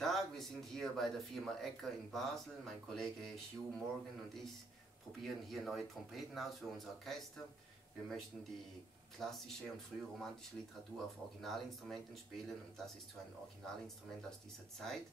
Tag, wir sind hier bei der Firma Ecker in Basel. Mein Kollege Hugh Morgan und ich probieren hier neue Trompeten aus für unser Orchester. Wir möchten die klassische und frühe romantische Literatur auf Originalinstrumenten spielen und das ist so ein Originalinstrument aus dieser Zeit.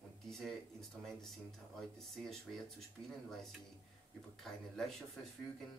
Und diese Instrumente sind heute sehr schwer zu spielen, weil sie über keine Löcher verfügen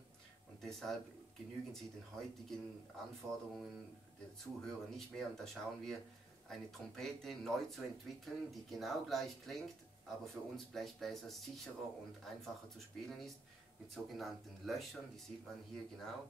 und deshalb genügen sie den heutigen Anforderungen der Zuhörer nicht mehr und da schauen wir, eine Trompete neu zu entwickeln, die genau gleich klingt, aber für uns Blechbläser sicherer und einfacher zu spielen ist, mit sogenannten Löchern, die sieht man hier genau.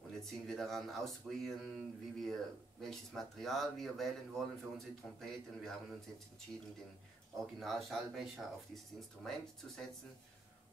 Und jetzt sind wir daran ausprobieren, wie wir, welches Material wir wählen wollen für unsere Trompete. Und wir haben uns jetzt entschieden, den Original-Schallbecher auf dieses Instrument zu setzen.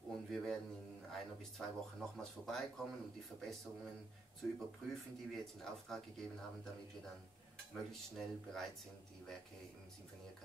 Und wir werden in einer bis zwei Wochen nochmals vorbeikommen, um die Verbesserungen zu überprüfen, die wir jetzt in Auftrag gegeben haben, damit wir dann möglichst schnell bereit sind, die Werke im Sinfonieorchester